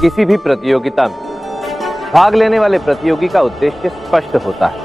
किसी भी प्रतियोगिता में भाग लेने वाले प्रतियोगी का उद्देश्य स्पष्ट होता है।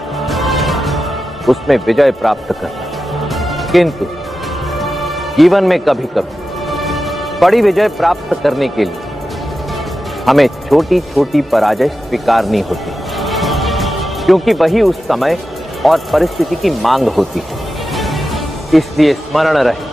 उसमें विजय प्राप्त करना। किंतु जीवन में कभी कभी बड़ी विजय प्राप्त करने के लिए हमें छोटी छोटी पराजय स्वीकारनी होती है। क्योंकि वही उस समय और परिस्थिति की मांग होती है। इसलिए स्मरण रहे।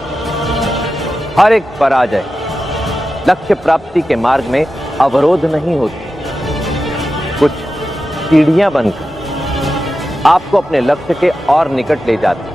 हर एक पराजय लक्ष्य प्राप्ति के मार्ग में अवरोध नहीं होती। कुछ सीढ़ियाँ बनकर आपको अपने लक्ष्य के और निकट ले जाती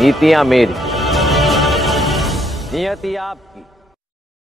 नीतियाँ मेरी, नियति आपकी।